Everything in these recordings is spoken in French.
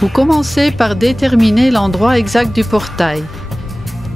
Vous commencez par déterminer l'endroit exact du portail.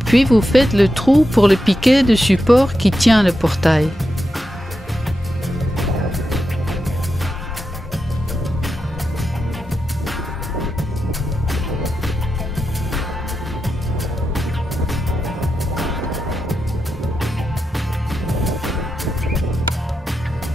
Puis vous faites le trou pour le piquet de support qui tient le portail.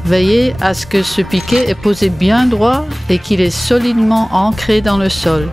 Veillez à ce que ce piquet est posé bien droit et qu'il est solidement ancré dans le sol.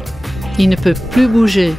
Il ne peut plus bouger.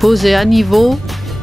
Posez à niveau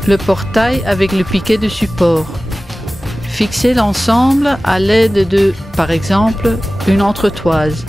le portail avec le piquet de support. Fixez l'ensemble à l'aide de, par exemple, une entretoise.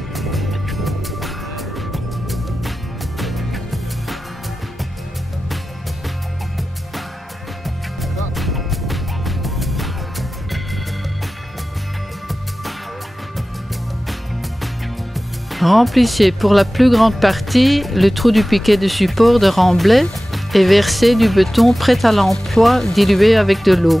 Remplissez pour la plus grande partie le trou du piquet de support de remblai et versez du béton prêt à l'emploi dilué avec de l'eau.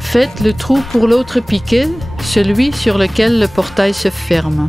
Faites le trou pour l'autre piquet, celui sur lequel le portail se ferme.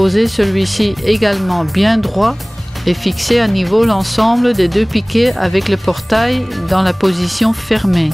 Posez celui-ci également bien droit et fixez à niveau l'ensemble des deux piquets avec le portail dans la position fermée.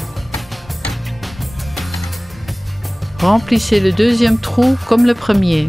Remplissez le deuxième trou comme le premier.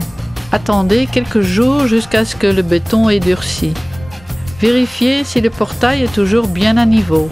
Attendez quelques jours jusqu'à ce que le béton ait durci. Vérifiez si le portail est toujours bien à niveau.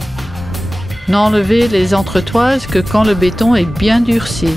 N'enlevez les entretoises que quand le béton est bien durci.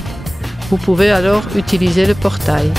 Vous pouvez alors utiliser le portail.